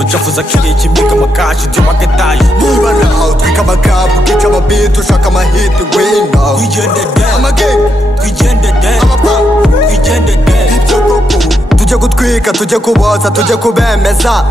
ucafuza kiriki mbika amakashi byo maketaje niba nawe twika amakapu ukica amabiti ushaka amahiti ngwino twigendede amagenge twigendede amapampu twigendede ibyo koko tujye gutwika tujye kuboza tujye kubemeza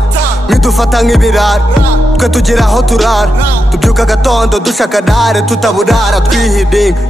nidufata nk'ibirara twe tugira aho turara tubyuka agatondo dushaka dare tutaburara twihiringa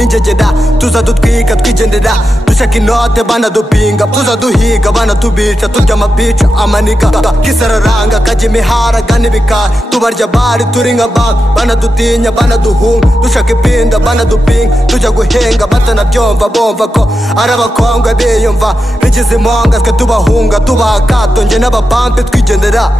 ingegera tuza dutwika twigendera dushaka inote banadupinga tuza duhiga banatubica turya amapica amanika. Kisararanga kajya imiharaga n'ibikari tubarya bari turi nka banki banadutinya banaduhunga dushaka ipinda banadupinga tujya guhinga batanabyumva bumva ko ari abakongwe biyumva. Bigize imonga twe tubahunga tubaha akato. Njye n'abapampe twigendera.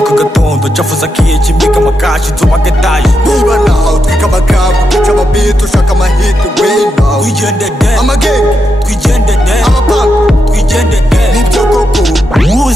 kubyuka gatondo cyafuza akiye kimika amakashi nzuma getaje niba nawe utwika amagambo uca amabiti ushaka amahiti wina wigendede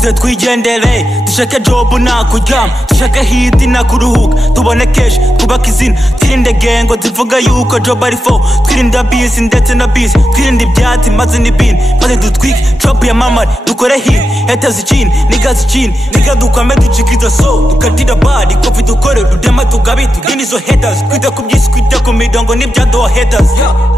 muze twigendere dushake jobu nakuryama. Dushake hiti nakuruhuka tubone keshi twubake izina. Twirinde gengo zivuga yuko jobu ari fo twirinda bisi ndetse na bisi twirinde ibyatsi maze n'ibini maze dutwike jobu ya mamari dukore hiti heta zikini niga zikini niga dukwame ducika izo so. Dukatira bari kofi dukore dudema tugabi tudini izo haters. Twite ku byisi twite ku midongo n'ibyaduha haters.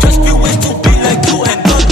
Just be wish to be like you and not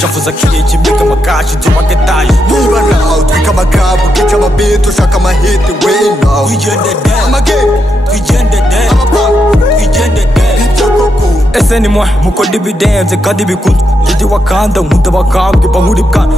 Shafuza kiye kimika magashi Tiwa ketashi Move around Twika magabu Kicha mabitu Shaka mahiti Way now Twijende de I'm a game Twijende de I'm a punk Twijende de Ese ni mwa Muko dividends Eka dibikundu Yedi wakanda Munda wakangu Bahuripkan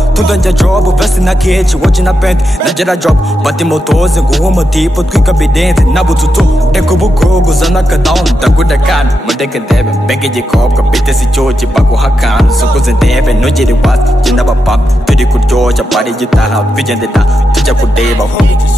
bankuri bwana tunda njya job vesi na woji na penti nagera job bati motoze nguwo motipo twika bidenze nabututu reka ubugogo uzana akadown ndaguda kandi mudeke ndebe mbega igikobwa bite si cyoki baguha akantu sukuze ndebe ntugire wasi jye n'abapapa turi kuryoshya pari igitaha twigendera tujya kureba Dedika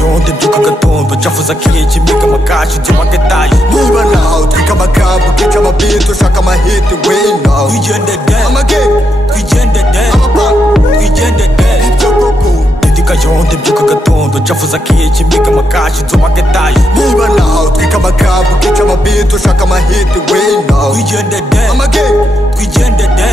yonde mbyuka gatondo ucafuza kiriki mbika amakashi byo maketaje niba nawe twika amakapu ukica amabiti ushaka amahiti ngwino twigendede amagenge twigendede amapampu twigendede ibyo koko Dedika yonde mbyuka gatondo ucafuza kiriki mbika amakashi byo maketaje niba nawe twika amakapu ukica amabiti ushaka amahiti ngwino twigendede amagenge twigendede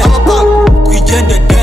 amapampu twigendede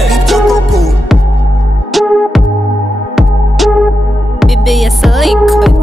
BBS Liquid.